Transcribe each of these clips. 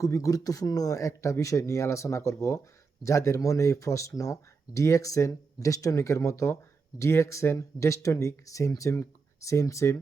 খুবই গুরুত্বপূর্ণ একটা বিষয় নিয়ে আলোচনা করব, যাদের মনে এই প্রশ্ন ডিএক্সএন ডেস্টনিকের মতো ডিএক্সএন ডেস্টনিক সেম সেম সেম সেম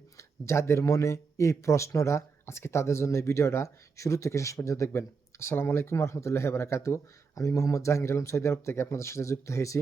যাদের মনে এই প্রশ্নটা আজকে তাদের জন্য ভিডিওটা শুরু থেকে শেষ পর্যন্ত দেখবেন। আসসালামু আলাইকুম রহমতুল্লাহ বারাকাতু। আমি মোহাম্মদ জাহাঙ্গীর আলম সৌদি আরব থেকে আপনাদের সাথে যুক্ত হয়েছি।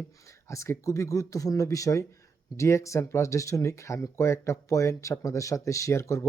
আজকে খুবই গুরুত্বপূর্ণ বিষয় ডিএক্সএন প্লাস ডেস্টনিক আমি কয়েকটা পয়েন্ট আপনাদের সাথে শেয়ার করব।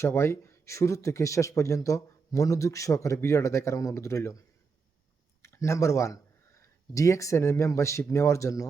সবাই শুরু থেকে শেষ পর্যন্ত মনোযোগ সহকারে ভিডিওটা দেখার অনুরোধ রইল। নাম্বার ওয়ান ডিএক্সএন এর মেম্বারশিপ নেওয়ার জন্য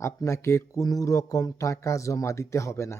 আপনাকে কোনো রকম টাকা জমা দিতে হবে না।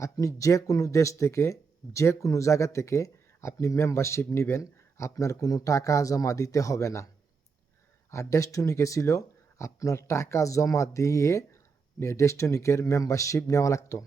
আপনি যে কোনো দেশ থেকে, যে কোনো জায়গা থেকে আপনি মেম্বারশিপ নেবেন, আপনার কোনো টাকা জমা দিতে হবে না। আর ডেস্টনিকে ছিল, আপনার টাকা জমা দিয়ে ডেস্টনিকের মেম্বারশিপ নেওয়া লাগতো।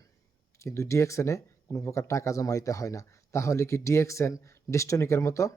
কিন্তু ডিএক্সএনে কোনো প্রকার টাকা জমা দিতে হয় না। তাহলে কি ডিএক্সএন ডেস্টনিকের মতো?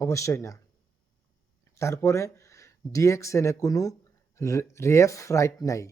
অবশ্যই না। তারপরে ডিএক্সএনে কোনো রেফ রাইট নাই।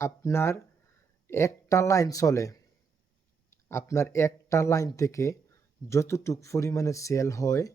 আপনার একটা লাইন চলে। আপনার একটা লাইন থেকে যতটুক পরিমাণে সেল হয়,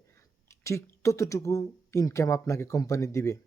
ঠিক ততটুকু ইনকাম আপনাকে কোম্পানি দিবে।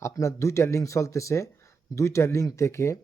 আপনার দুইটা লিঙ্ক চলতেছে। দুইটা লিঙ্ক থেকে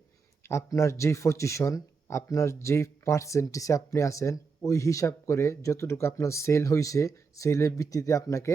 আপনার যেই পজিশন আপনার যেই পার্সেন্টেজে আপনি আছেন, ওই হিসাব করে যতটুকু আপনার সেল হয়েছে সেলের ভিত্তিতে আপনাকে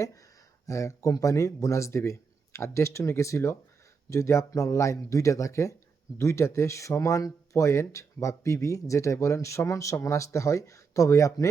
কোম্পানি বোনাস দেবে। আর ডেস্টনিকে ছিল, যদি আপনার লাইন দুইটা থাকে, দুইটাতে সমান পয়েন্ট বা পিবি যেটাই বলেন, সমান সমান আসতে হয়, তবেই আপনি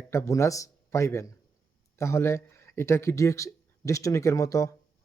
একটা বোনাস পাইবেন। তাহলে এটা কি ডিএক্স ডেস্টনিকের মতো?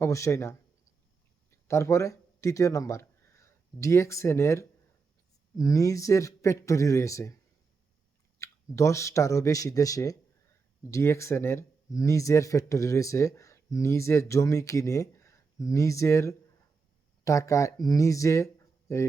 অবশ্যই না। তারপরে তৃতীয় নাম্বার ডিএক্সএনের নিজের ফ্যাক্টরি রয়েছে। দশটারও বেশি দেশে ডিএক্সএনের নিজের ফ্যাক্টরি রয়েছে। নিজের জমি কিনে নিজের টাকা, নিজে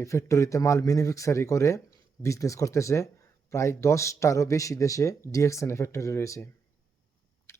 ফ্যাক্টরিতে মাল ম্যানুফ্যাকচারি করে বিজনেস করতেছে। প্রায় দশটারও বেশি দেশে ডিএক্সএনের ফ্যাক্টরি রয়েছে।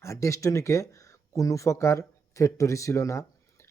আর ডেস্টনিকে কোনো প্রকার ফ্যাক্টরি ছিল না।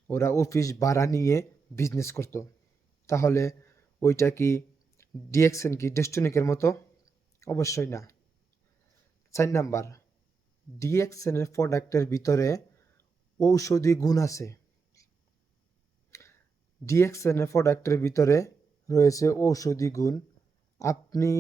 ওরা অফিস ভাড়া নিয়ে বিজনেস করতো। তাহলে ওইটা কি ডিএক্সএন কি ডেস্টনিকের মতো? অবশ্যই না। চার নাম্বার ডিএক্সএনের প্রোডাক্টের ভিতরে ঔষধি গুণ আছে। ডিএক্সএনের প্রোডাক্টের ভিতরে রয়েছে ঔষধি গুণ। আপনি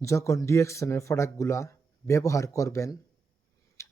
যখন ডিএক্সএনের প্রোডাক্টগুলা ব্যবহার করবেন,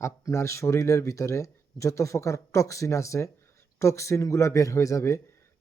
আপনার শরীরের ভিতরে যত প্রকার টক্সিন আছে টক্সিনগুলো বের হয়ে যাবে।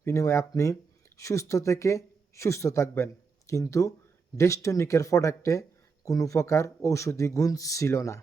বিনিময়ে আপনি সুস্থ থেকে সুস্থ থাকবেন। কিন্তু ডেস্টনিকের প্রোডাক্টে কোনো প্রকার ঔষধি গুণ ছিল না।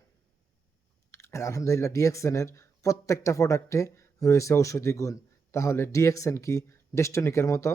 আর আলহামদুলিল্লাহ ডিএক্সএনের প্রত্যেকটা প্রোডাক্টে রয়েছে ঔষধি গুণ। তাহলে ডিএক্সএন কি ডেস্টনিকের মতো?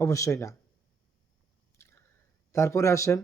অবশ্যই না। তারপরে আসেন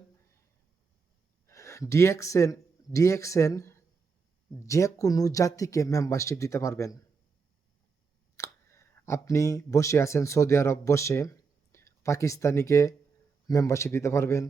ডিএক্সএন ডিএক্সএন যে কোনো জাতিকে মেম্বারশিপ দিতে পারবেন। আপনি বসে আছেন সৌদি আরব বসে, পাকিস্তানিকে মেম্বারশিপ দিতে পারবেন।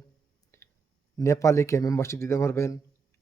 নেপালিকে মেম্বারশিপ দিতে পারবেন।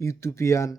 ইউথোপিয়ান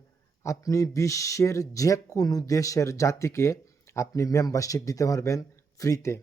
আপনি বিশ্বের যে কোনো দেশের জাতিকে আপনি মেম্বারশিপ দিতে পারবেন ফ্রিতে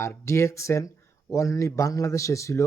আর ডিএক্সএন অনলি বাংলাদেশে ছিল,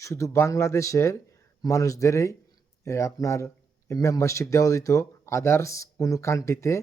শুধু বাংলাদেশের মানুষদেরই আপনার মেম্বারশিপ দেওয়া দিত আদার্স কোনো কান্ট্রিতে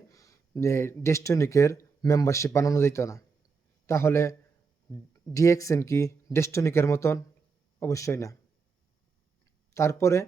ডেস্টনিকের মেম্বারশিপ বানানো যেত না। তাহলে ডিএক্সএন কি ডেস্টনিকের মতন? অবশ্যই না। তারপরে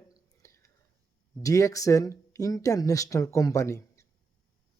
ডিএক্সএন ইন্টারন্যাশনাল কোম্পানি,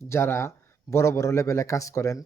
যারা বড় বড় লেভেলে কাজ করেন,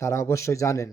তারা অবশ্যই জানেন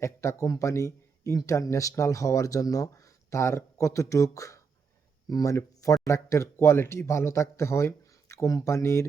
একটা কোম্পানি ইন্টারন্যাশনাল হওয়ার জন্য তার কতটুক মানে প্রোডাক্টের কোয়ালিটি ভালো থাকতে হয়, কোম্পানির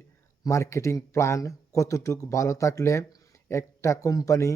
মার্কেটিং প্ল্যান কতটুক ভালো থাকলে একটা কোম্পানি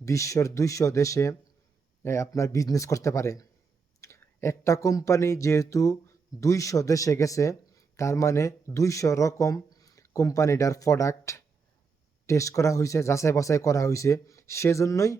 বিশ্বর দুইশো দেশে আপনার বিজনেস করতে পারে। একটা কোম্পানি যেহেতু দুইশো দেশে গেছে, তার মানে দুইশো রকম কোম্পানিটার প্রোডাক্ট টেস্ট করা হয়েছে, যাচাই বাছাই করা হয়েছে। সেজন্যই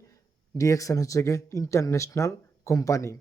ডিএক্সএন হচ্ছে গিয়ে ইন্টারন্যাশনাল কোম্পানি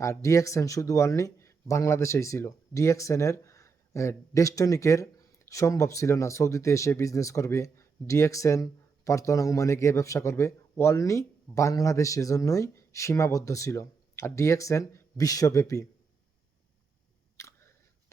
আর ডিএক্সএন শুধু অনলি বাংলাদেশেই ছিল। ডিএক্সএনের ডেস্টনিকের সম্ভব ছিল না। সৌদিতে এসে বিজনেস করবে। ডিএক্সএন পারতো না ওমানে গিয়ে ব্যবসা করবে। অনলি বাংলাদেশের জন্যই সীমাবদ্ধ ছিল। আর ডিএক্সএন বিশ্বব্যাপী।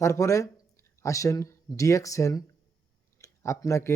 তারপরে আসেন ডিএক্সএন, আপনাকে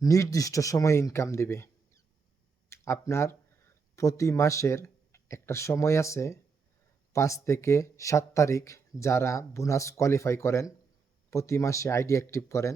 নির্দিষ্ট সময়ে ইনকাম দিবে। আপনার প্রতি মাসের একটা সময় আছে, পাঁচ থেকে সাত তারিখ, যারা বোনাস কোয়ালিফাই করেন, প্রতি মাসে আইডি অ্যাক্টিভ করেন,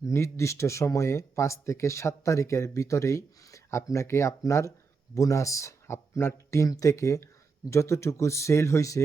নির্দিষ্ট সময়ে পাঁচ থেকে সাত তারিখের ভিতরেই আপনাকে আপনার বোনাস আপনার টিম থেকে যতটুকু সেল হয়েছে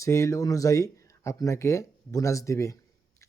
সেল অনুযায়ী আপনাকে বোনাস দেবে।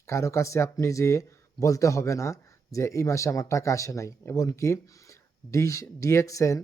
কারও কাছে আপনি যে বলতে হবে না যে এই মাসে আমার টাকা আসে নাই, এমনকি ডি ডিএক্সএন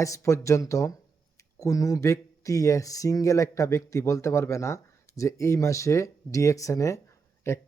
আজ পর্যন্ত কোনো ব্যক্তি সিঙ্গেল একটা ব্যক্তি বলতে পারবে না যে এই মাসে ডিএক্সএনে এক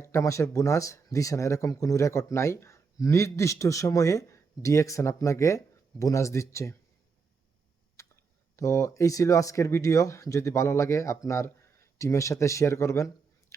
একটা মাসের বোনাস দিছে না, এরকম কোনো রেকর্ড নাই। নির্দিষ্ট সময়ে ডিএক্সএন আপনাকে বোনাস দিচ্ছে। তো এই ছিল আজকের ভিডিও। যদি ভালো লাগে আপনার টিমের সাথে শেয়ার করবেন,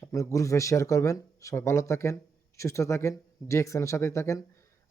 আপনার গ্রুপে শেয়ার করবেন। সবাই ভালো থাকেন, সুস্থ থাকেন ডিএক্সেনের সাথেই থাকেন।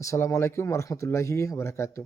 আসসালামু আলাইকুম রহমতুল্লাহি বারাকাতু